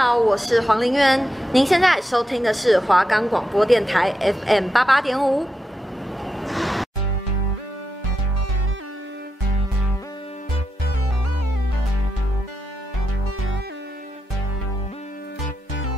好，我是黄玲渊。您现在收听的是华冈广播电台 FM 八八点五。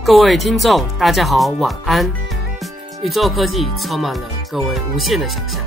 各位听众，大家好，晚安。宇宙科技充满了各位无限的想象，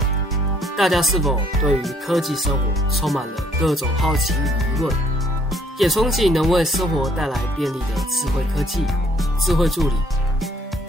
大家是否对于科技生活充满了各种好奇与疑问？也憧憬能为生活带来便利的智慧科技、智慧助理。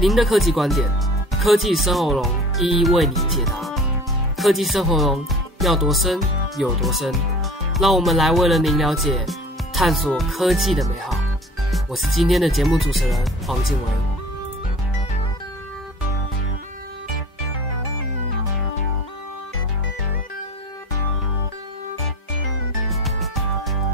您的科技观点，科技生活龙一一为您解答。科技生活龙要多深有多深，让我们来为了您了解、探索科技的美好。我是今天的节目主持人黄静文。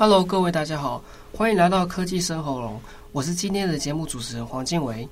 Hello，各位大家好，欢迎来到科技生喉咙，我是今天的节目主持人黄建维。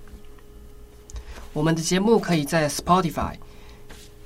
我们的节目可以在 Spotify、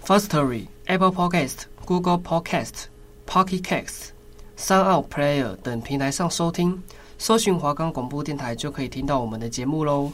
Firstory、Apple Podcast、Google Podcast、Pocket Casts、SoundOut Player 等平台上收听，搜寻华冈广播电台就可以听到我们的节目喽。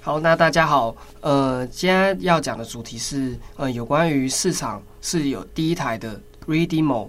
好，那大家好，呃，今天要讲的主题是，呃，有关于市场是有第一台的 Readimo。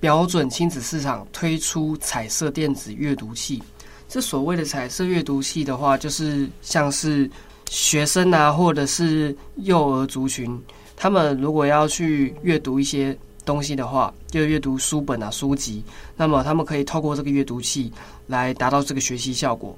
标准亲子市场推出彩色电子阅读器。这所谓的彩色阅读器的话，就是像是学生啊，或者是幼儿族群，他们如果要去阅读一些东西的话，就阅读书本啊、书籍，那么他们可以透过这个阅读器来达到这个学习效果。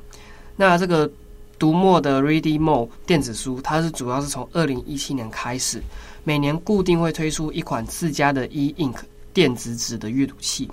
那这个读墨的 Ready Mo 电子书，它是主要是从二零一七年开始，每年固定会推出一款自家的 E Ink。电子纸的阅读器，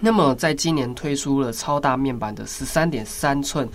那么在今年推出了超大面板的十三点三寸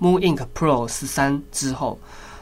Moon Ink Pro 十三之后，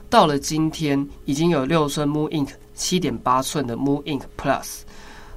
到了今天已经有六寸 Moon Ink 七点八寸的 Moon Ink Plus，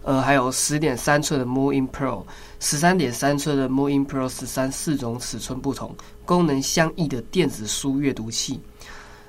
呃，还有十点三寸的 Moon Ink Pro 十三点三寸的 Moon Ink Pro 十三四种尺寸不同、功能相异的电子书阅读器，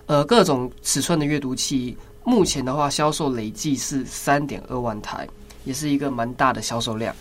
呃，各种尺寸的阅读器，目前的话销售累计是三点二万台。也是一个蛮大的销售量。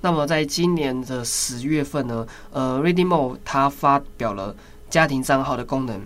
那么，在今年的十月份呢，呃，Readimo 它发表了家庭账号的功能。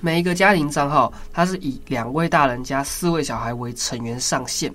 每一个家庭账号，它是以两位大人加四位小孩为成员上线。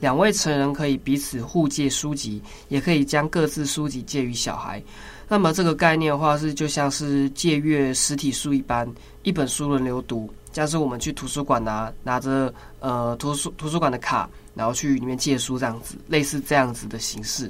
两位成人可以彼此互借书籍，也可以将各自书籍借予小孩。那么，这个概念的话，是就像是借阅实体书一般，一本书轮流读。像是我们去图书馆拿拿着呃图书图书馆的卡，然后去里面借书这样子，类似这样子的形式。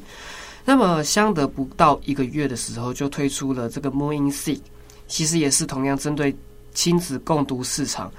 那么相隔不到一个月的时候，就推出了这个 mooInk Seek，其实也是同样针对亲子共读市场。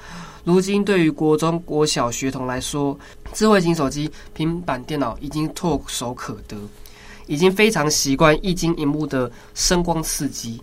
如今对于国中国小学童来说，智慧型手机、平板电脑已经唾手可得，已经非常习惯液晶萤幕的声光刺激。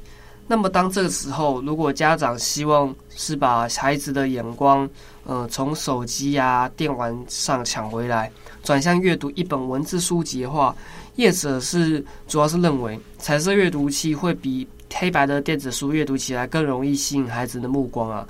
那么，当这个时候，如果家长希望是把孩子的眼光，呃，从手机呀、电玩上抢回来，转向阅读一本文字书籍的话，业者是主要是认为彩色阅读器会比黑白的电子书阅读起来更容易吸引孩子的目光啊。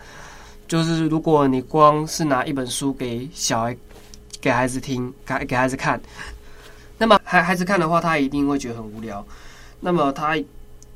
就是如果你光是拿一本书给小孩、给孩子听、给给孩子看，那么孩孩子看的话，他一定会觉得很无聊。那么他。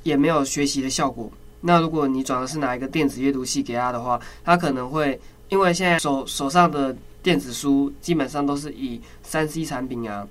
也没有学习的效果。那如果你转的是拿一个电子阅读器给他的话，他可能会因为现在手手上的电子书基本上都是以三 C 产品啊，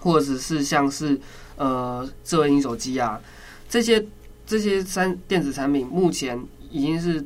或者是像是呃智慧型手机啊这些这些三电子产品，目前已经是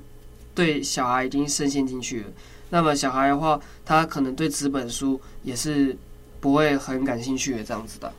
对小孩已经深陷进去了。那么小孩的话，他可能对纸本书也是不会很感兴趣的这样子的。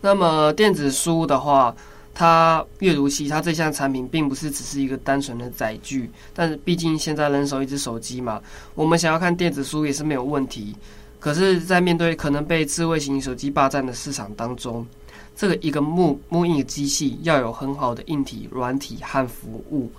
那么电子书的话，它阅读器，它这项产品并不是只是一个单纯的载具，但是毕竟现在人手一只手机嘛，我们想要看电子书也是没有问题。可是，在面对可能被智慧型手机霸占的市场当中，这个一个木木印的机器要有很好的硬体、软体和服务，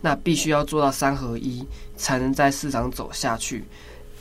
那必须要做到三合一，才能在市场走下去。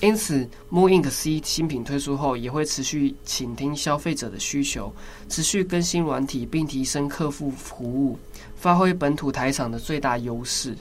因此，Moon Ink C 新品推出后，也会持续倾听消费者的需求，持续更新软体，并提升客户服务，发挥本土台厂的最大优势。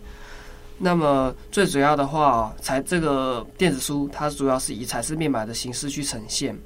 那么，最主要的话，彩这个电子书，它主要是以彩色面板的形式去呈现。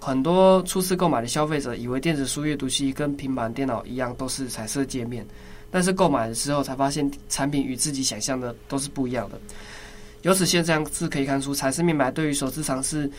很多初次购买的消费者以为电子书阅读器跟平板电脑一样都是彩色界面，但是购买的时候才发现产品与自己想象的都是不一样的。由此现象是可以看出，彩色面板对于首次尝试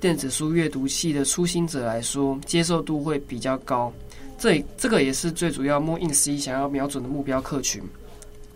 电子书阅读器的初心者来说，接受度会比较高。这这个也是最主要 Mo Inc 想要瞄准的目标客群。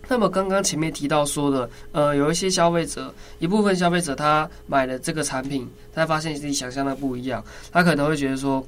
那么刚刚前面提到说的，呃，有一些消费者，一部分消费者他买了这个产品，他发现自己想象的不一样，他可能会觉得说，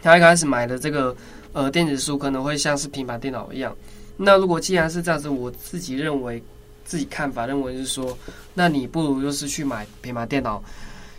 他一开始买的这个呃电子书可能会像是平板电脑一样。那如果既然是这样子，我自己认为自己看法认为是说，那你不如就是去买平板电脑，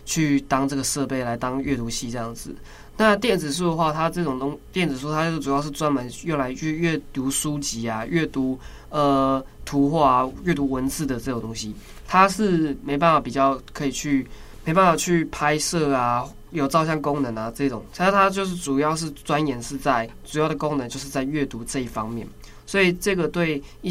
去当这个设备来当阅读器这样子。那电子书的话，它这种东电子书，它就主要是专门用来去阅读书籍啊，阅读呃图画啊，阅读文字的这种东西，它是没办法比较可以去没办法去拍摄啊，有照相功能啊这种，它它就是主要是钻研是在主要的功能就是在阅读这一方面，所以这个对一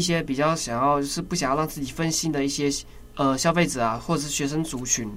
些比较想要就是不想要让自己分心的一些呃消费者啊，或者是学生族群，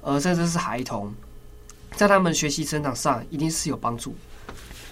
呃甚至是孩童。在他们学习成长上一定是有帮助。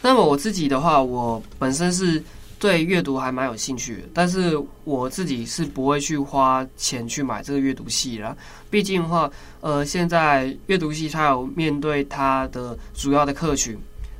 那么我自己的话，我本身是对阅读还蛮有兴趣的，但是我自己是不会去花钱去买这个阅读器啦。毕竟的话，呃，现在阅读器它有面对它的主要的客群，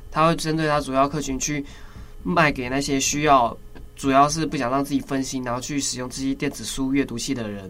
它会针对它主要客群去卖给那些需要，主要是不想让自己分心，然后去使用这些电子书阅读器的人。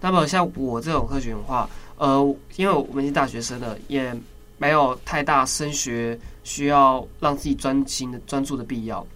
那么像我这种科学的话，呃，因为我们是大学生的，也没有太大升学需要让自己专心的专注的必要，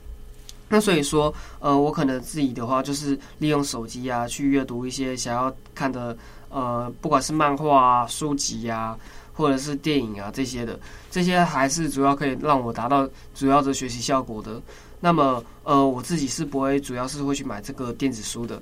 那所以说，呃，我可能自己的话就是利用手机啊去阅读一些想要看的，呃，不管是漫画啊、书籍啊，或者是电影啊这些的，这些还是主要可以让我达到主要的学习效果的。那么，呃，我自己是不会主要是会去买这个电子书的。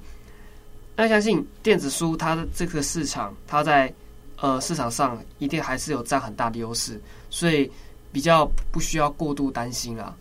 那相信电子书它的这个市场，它在。呃，市场上一定还是有占很大的优势，所以比较不需要过度担心啊。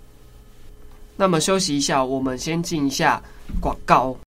那么休息一下，我们先进一下广告。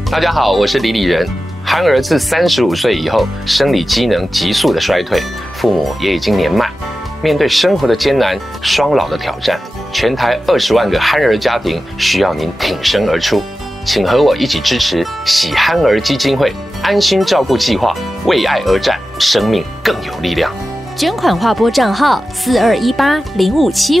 大家好，我是李李仁。憨儿自三十五岁以后，生理机能急速的衰退，父母也已经年迈，面对生活的艰难、双老的挑战，全台二十万个憨儿家庭需要您挺身而出，请和我一起支持喜憨儿基金会。安心照顾计划，为爱而战，生命更有力量。捐款划拨账号：四二一八零五七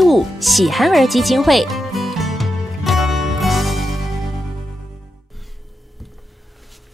五，喜憨儿基金会。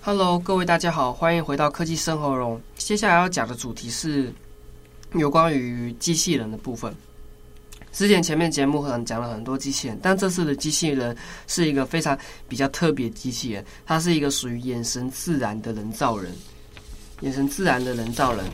Hello，各位大家好，欢迎回到科技生活融。接下来要讲的主题是有关于机器人的部分。之前前面节目可能讲了很多机器人，但这次的机器人是一个非常比较特别的机器人，它是一个属于眼神自然的人造人，眼神自然的人造人，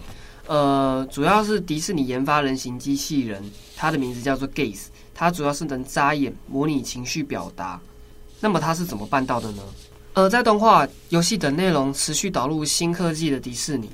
呃，主要是迪士尼研发人形机器人，它的名字叫做 Gaze，它主要是能眨眼、模拟情绪表达。那么它是怎么办到的呢？呃，在动画、游戏等内容持续导入新科技的迪士尼。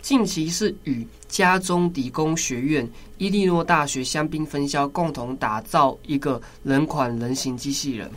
近期是与加州理工学院、伊利诺大学香槟分校共同打造一个人款人形机器人。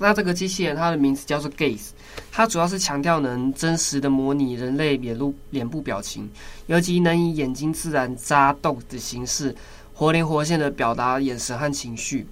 那这个机器人它的名字叫做 Gaze，它主要是强调能真实的模拟人类脸部脸部表情，尤其能以眼睛自然眨动的形式，活灵活现的表达眼神和情绪。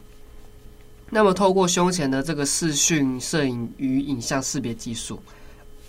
那么透过胸前的这个视讯摄影与影像识别技术，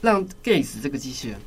让 Gaze 这个机器人。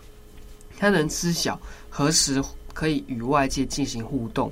它能知晓何时可以与外界进行互动，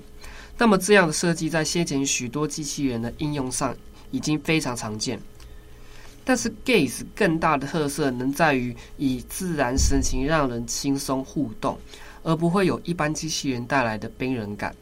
那么这样的设计在先前许多机器人的应用上已经非常常见。但是 Gaze 更大的特色能在于以自然神情让人轻松互动，而不会有一般机器人带来的冰冷感。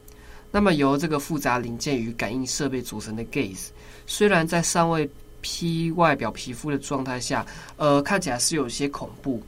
那么由这个复杂零件与感应设备组成的 Gaze，虽然在尚未披外表皮肤的状态下，呃，看起来是有些恐怖。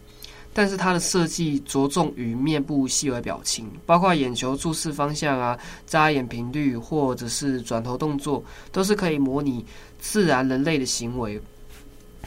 但是它的设计着重于面部细微表情，包括眼球注视方向啊、眨眼频率或者是转头动作，都是可以模拟自然人类的行为。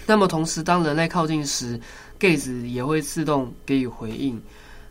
那么同时，当人类靠近时，Gaze 也会自动给予回应。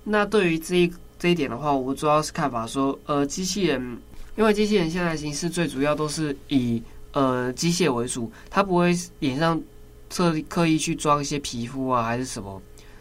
那对于这一这一点的话，我主要是看法说，呃，机器人，因为机器人现在形式最主要都是以呃机械为主，它不会脸上特刻意去装一些皮肤啊，还是什么。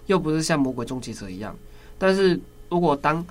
又不是像魔鬼终结者一样，但是如果当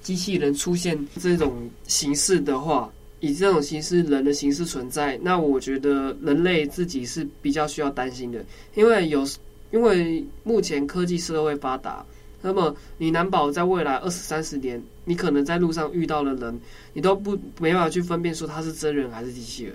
机器人出现这种形式的话，以这种形式人的形式存在，那我觉得人类自己是比较需要担心的，因为有因为目前科技社会发达，那么你难保在未来二十三十年，你可能在路上遇到的人，你都不没办法去分辨说他是真人还是机器人。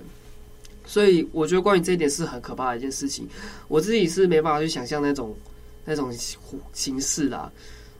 所以我觉得关于这一点是很可怕的一件事情，我自己是没办法去想象那种那种形形式啦。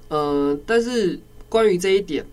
呃，但是关于这一点，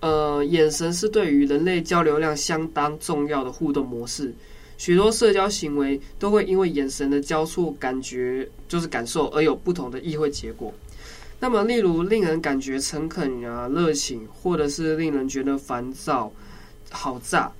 呃，眼神是对于人类交流量相当重要的互动模式，许多社交行为都会因为眼神的交错感觉就是感受而有不同的意会结果。那么，例如令人感觉诚恳啊、热情，或者是令人觉得烦躁、好炸，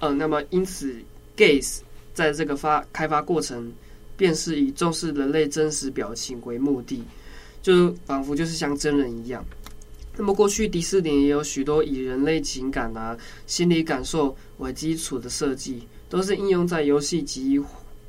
呃，那么因此 gaze。在这个发开发过程，便是以重视人类真实表情为目的，就仿佛就是像真人一样。那么过去迪士尼也有许多以人类情感啊、心理感受为基础的设计，都是应用在游戏及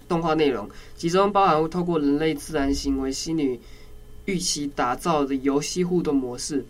动画内容，其中包含透过人类自然行为心理预期打造的游戏互动模式，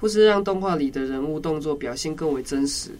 或是让动画里的人物动作表现更为真实。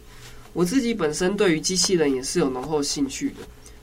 我自己本身对于机器人也是有浓厚兴趣的。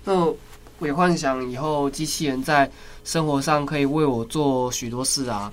那我也幻想以后机器人在生活上可以为我做许多事啊。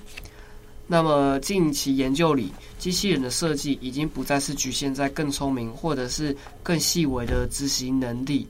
那么近期研究里，机器人的设计已经不再是局限在更聪明或者是更细微的执行能力，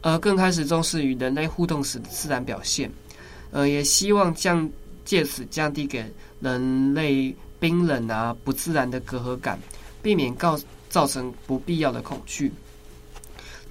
而更开始重视与人类互动时的自然表现。呃，也希望降借此降低给人类冰冷啊不自然的隔阂感，避免告造成不必要的恐惧。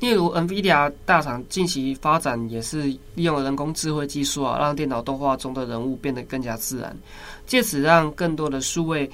例如，NVIDIA 大厂近期发展也是利用人工智慧技术啊，让电脑动画中的人物变得更加自然，借此让更多的数位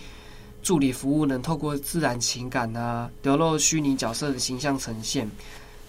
助理服务能透过自然情感啊，流露虚拟角色的形象呈现，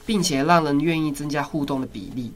并且让人愿意增加互动的比例。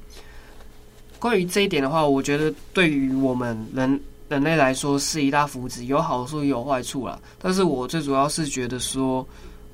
关于这一点的话，我觉得对于我们人人类来说是一大福祉，有好处也有坏处啦。但是我最主要是觉得说，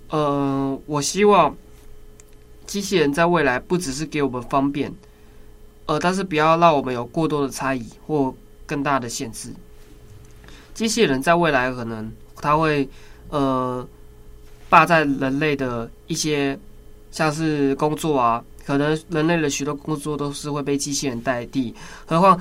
呃，我希望。机器人在未来不只是给我们方便，呃，但是不要让我们有过多的差异或更大的限制。机器人在未来可能它会呃霸占人类的一些像是工作啊，可能人类的许多工作都是会被机器人代替。何况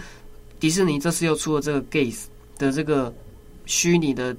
迪士尼这次又出了这个 Gaze 的这个虚拟的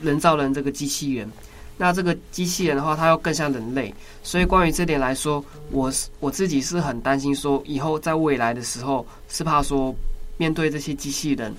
人造人这个机器人。那这个机器人的话，它又更像人类，所以关于这点来说，我是我自己是很担心，说以后在未来的时候，是怕说面对这些机器人，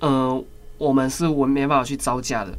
嗯、我们是我没办法去招架的。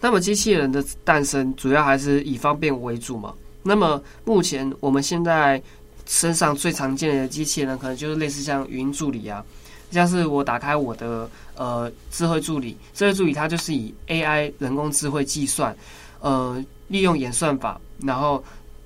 那么机器人的诞生主要还是以方便为主嘛。那么目前我们现在身上最常见的机器人，可能就是类似像语音助理啊。像是我打开我的呃智慧助理，智慧助理它就是以 AI 人工智慧计算，呃，利用演算法，然后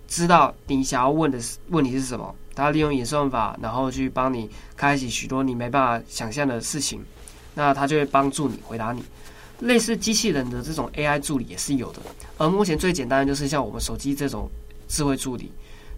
知道你想要问的问题是什么，它利用演算法，然后去帮你开启许多你没办法想象的事情，那它就会帮助你回答你。类似机器人的这种 AI 助理也是有的，而目前最简单的就是像我们手机这种智慧助理。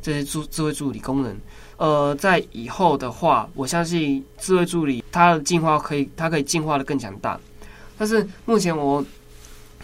这些助智慧助理功能，呃，在以后的话，我相信智慧助理它的进化可以，它可以进化的更强大。但是目前我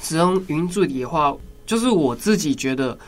使用语音助理的话，就是我自己觉得，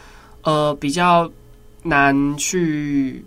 呃，比较难去，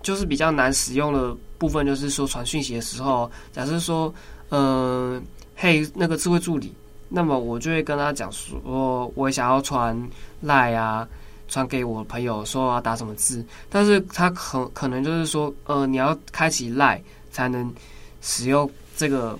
就是比较难使用的部分，就是说传讯息的时候，假设说，呃，嘿，那个智慧助理，那么我就会跟他讲说，我想要传赖啊。传给我朋友说要打什么字，但是他可可能就是说，呃，你要开启 LINE 才能使用这个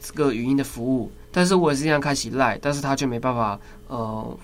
这个语音的服务，但是我也是这样开启 LINE，但是他却没办法，呃，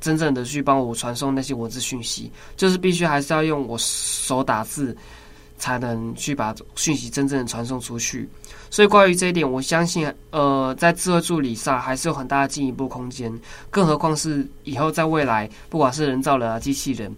真正的去帮我传送那些文字讯息，就是必须还是要用我手打字。才能去把讯息真正的传送出去，所以关于这一点，我相信，呃，在智慧助理上还是有很大的进一步空间。更何况是以后在未来，不管是人造人啊、机器人，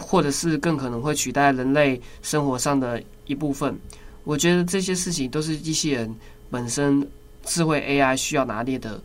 或者是更可能会取代人类生活上的一部分，我觉得这些事情都是机器人本身智慧 AI 需要拿捏的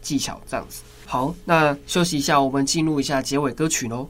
技巧。这样子，好，那休息一下，我们进入一下结尾歌曲喽。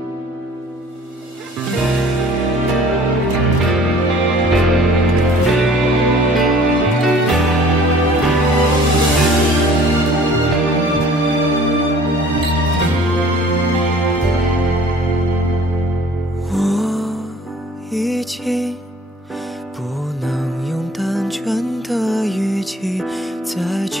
在这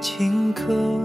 情歌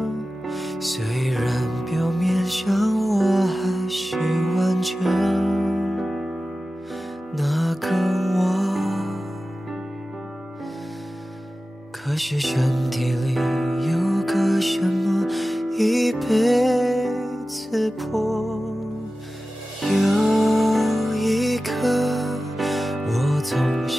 虽然表面上我还是完整那个我可是现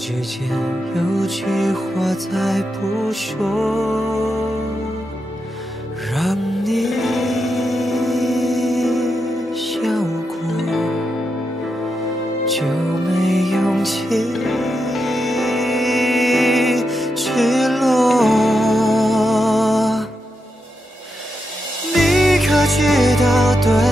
之间有句话再不说，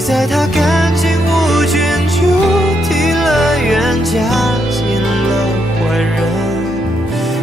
在他干净无菌、主题乐园加进了坏人，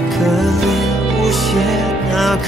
可怜无邪那颗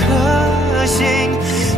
心，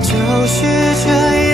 就是这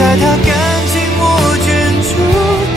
在他干净无菌主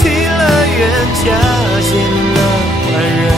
题乐园加进了坏人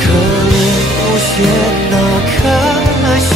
可怜无邪那颗心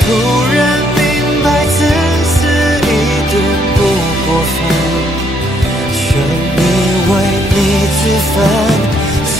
突然明白自私一点不过分全因为你自焚亲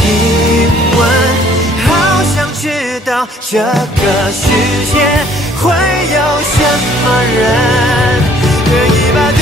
吻好想知道这个世界会有什么人？愿意把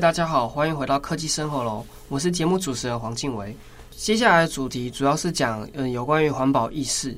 大家好，欢迎回到科技生活楼，我是节目主持人黄静维。接下来的主题主要是讲，嗯，有关于环保意识，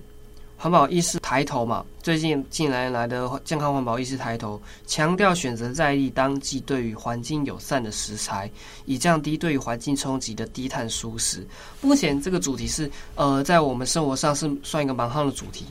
环保意识抬头嘛。最近近年来的健康环保意识抬头，强调选择在地当季、对于环境友善的食材，以降低对于环境冲击的低碳蔬食。目前这个主题是，呃，在我们生活上是算一个蛮夯的主题。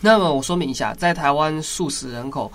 那么我说明一下，在台湾素食人口。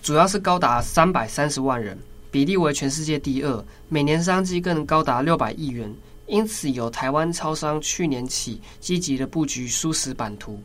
主要是高达三百三十万人，比例为全世界第二，每年商机更高达六百亿元。因此，有台湾超商去年起积极的布局蔬食版图，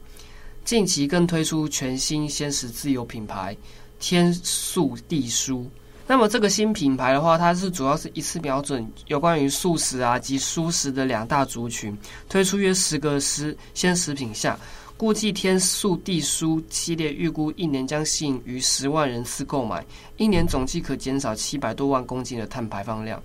近期更推出全新鲜食自有品牌天素地蔬。那么这个新品牌的话，它是主要是一次瞄准有关于素食啊及蔬食的两大族群，推出约十个食鲜食品项，估计天素地蔬系列预估一年将吸引逾十万人次购买，一年总计可减少七百多万公斤的碳排放量。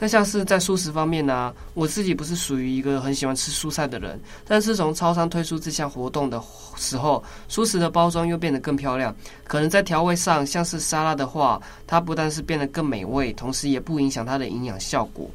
那像是在素食方面呢、我自己不是属于一个很喜欢吃蔬菜的人，但是从超商推出这项活动的时候，素食的包装又变得更漂亮。可能在调味上，像是沙拉的话，它不但是变得更美味，同时也不影响它的营养效果。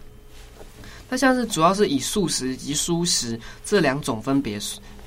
那像是主要是以素食及蔬食这两种分别。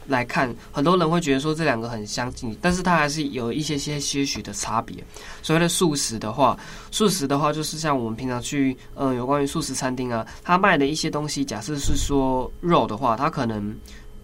来看，很多人会觉得说这两个很相近，但是它还是有一些些些许的差别。所谓的素食的话，素食的话就是像我们平常去，呃，有关于素食餐厅啊，他卖的一些东西，假设是说肉的话，他可能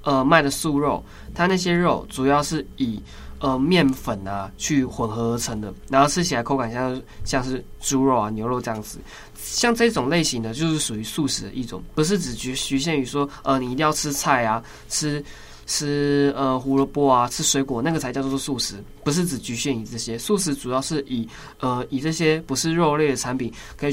呃卖的素肉，它那些肉主要是以呃面粉啊去混合而成的，然后吃起来口感像像是猪肉啊、牛肉这样子。像这种类型的就是属于素食的一种，不是只局局限于说呃你一定要吃菜啊吃。吃呃胡萝卜啊，吃水果那个才叫做素食，不是只局限于这些。素食主要是以呃以这些不是肉类的产品，可以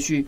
去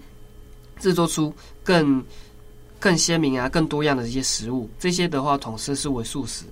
制作出更更鲜明啊、更多样的这些食物。这些的话统称是为素食。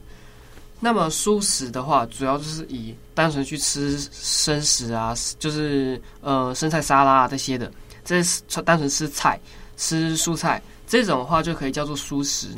那么蔬食的话，主要就是以单纯去吃生食啊，就是呃生菜沙拉啊这些的，这是单纯吃菜、吃蔬菜这种的话就可以叫做蔬食。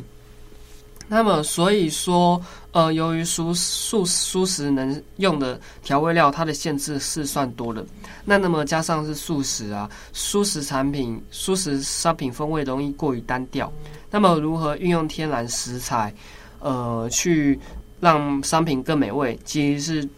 那么，所以说，呃，由于蔬素蔬食能用的调味料，它的限制是算多的。那那么加上是素食啊，素食产品、素食商品风味容易过于单调。那么，如何运用天然食材，呃，去让商品更美味，其实是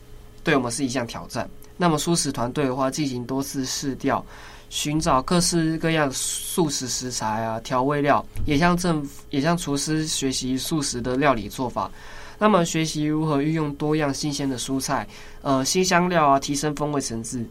对我们是一项挑战。那么，素食团队的话，进行多次试调。寻找各式各样素食食材啊，调味料，也向政，也向厨师学习素食的料理做法。那么，学习如何运用多样新鲜的蔬菜，呃，新香料啊，提升风味层次。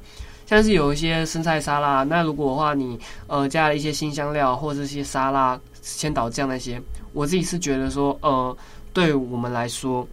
像是有一些生菜沙拉，那如果的话，你呃加了一些新香料或者一些沙拉、千岛酱那些，我自己是觉得说，呃，对我们来说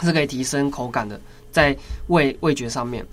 是可以提升口感的，在味味觉上面。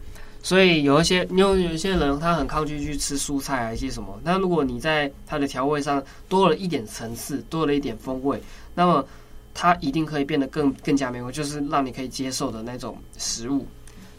所以有一些，你有有一些人他很抗拒去吃蔬菜啊一些什么。那如果你在它的调味上多了一点层次，多了一点风味，那么它一定可以变得更更加美味，就是让你可以接受的那种食物。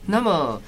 那么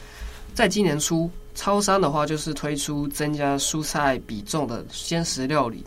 在今年初，超商的话就是推出增加蔬菜比重的鲜食料理。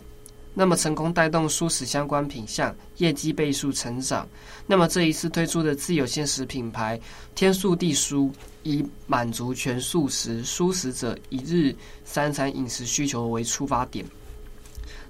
那么成功带动蔬食相关品项业绩倍数成长。那么这一次推出的自有鲜食品牌天素地蔬，以满足全素食蔬食者一日三餐饮食需求为出发点。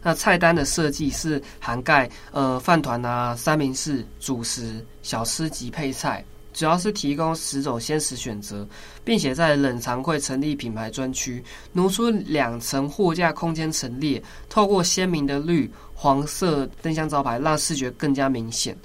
那菜单的设计是涵盖呃饭团啊、三明治、主食、小吃及配菜。主要是提供十种鲜食选择，并且在冷藏柜成立品牌专区，挪出两层货架空间陈列，透过鲜明的绿黄色灯箱招牌，让视觉更加明显。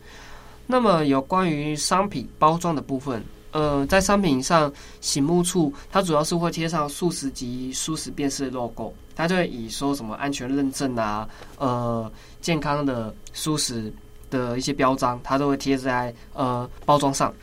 那么有关于商品包装的部分，呃，在商品上醒目处，它主要是会贴上素食及蔬食辨识 logo，它就会以说什么安全认证啊，呃，健康的蔬食的一些标章，它都会贴在呃包装上。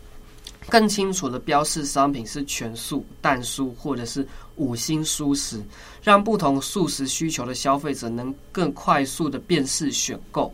更清楚的标示商品是全素、蛋素或者是五星蔬食，让不同素食需求的消费者能更快速的辨识选购。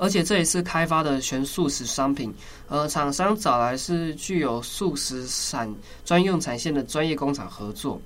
而且这也是开发的全素食商品，呃，厂商找来是具有素食产专用产线的专业工厂合作。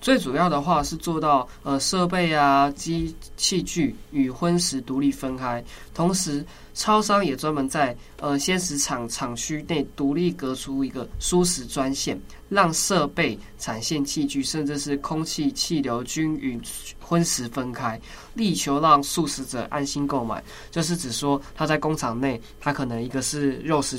最主要的话是做到呃设备啊、机器具与荤食独立分开，同时超商也专门在呃鲜食厂厂区内独立隔出一个蔬食专线，让设备、产线器具甚至是空气气流均匀荤食分开，力求让素食者安心购买。就是指说他在工厂内，他可能一个是肉食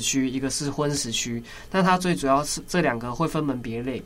区，一个是荤食区，但他最主要是这两个会分门别类。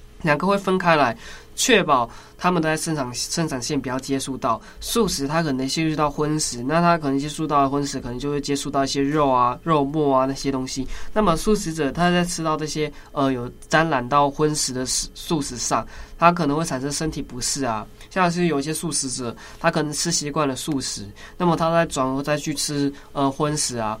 两个会分开来。确保他们都在生产生产线不要接触到素食，它可能接触到荤食，那它可能接触到荤食，可能就会接触到一些肉啊、肉末啊那些东西。那么素食者他在吃到这些呃有沾染到荤食的素食上，他可能会产生身体不适啊。像是有一些素食者，他可能吃习惯了素食，那么他再转而再去吃呃荤食啊，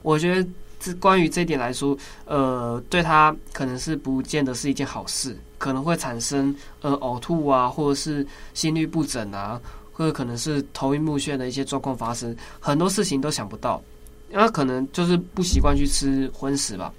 我觉得。这关于这一点来说，呃，对他可能是不见得是一件好事，可能会产生呃呕吐啊，或者是心律不整啊，或者可能是头晕目眩的一些状况发生，很多事情都想不到，那可能就是不习惯去吃荤食吧。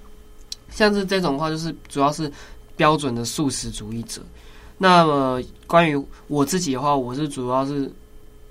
像是这种的话，就是主要是标准的素食主义者。那么关于我自己的话，我是主要是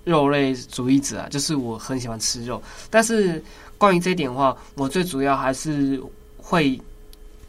肉类主义者啊，就是我很喜欢吃肉，但是。关于这一点的话，我最主要还是会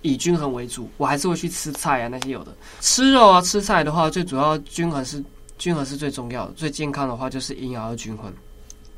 以均衡为主，我还是会去吃菜啊，那些有的吃肉啊，吃菜的话，最主要均衡是均衡是最重要的，最健康的话就是营养要均衡。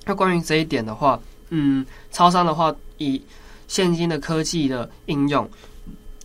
那关于这一点的话，嗯，超商的话，以现今的科技的应用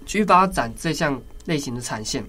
去发展这项类型的产线，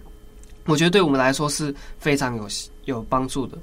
我觉得对我们来说是非常有有帮助的。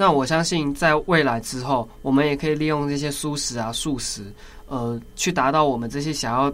那我相信，在未来之后，我们也可以利用这些素食啊、素食，呃，去达到我们这些想要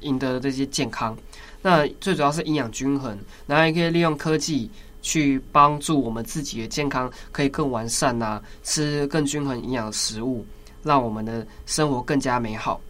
赢得的这些健康。那最主要是营养均衡，然后也可以利用科技去帮助我们自己的健康可以更完善呐，吃更均衡营养的食物，让我们的生活更加美好。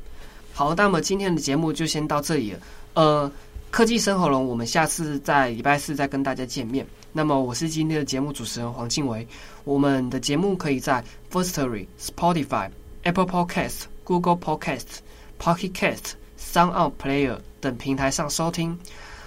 好，那么今天的节目就先到这里了。呃，科技生活龙，我们下次在礼拜四再跟大家见面。那么我是今天的节目主持人黄静维，我们的节目可以在 Firstory、Spotify、Apple Podcast、Google Podcast、Pocket Cast、Sound On Player 等平台上收听，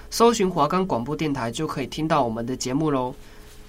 搜寻华冈广播电台就可以听到我们的节目喽。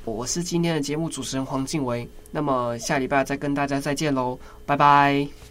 我是今天的节目主持人黄静维，那么下礼拜再跟大家再见喽，拜拜。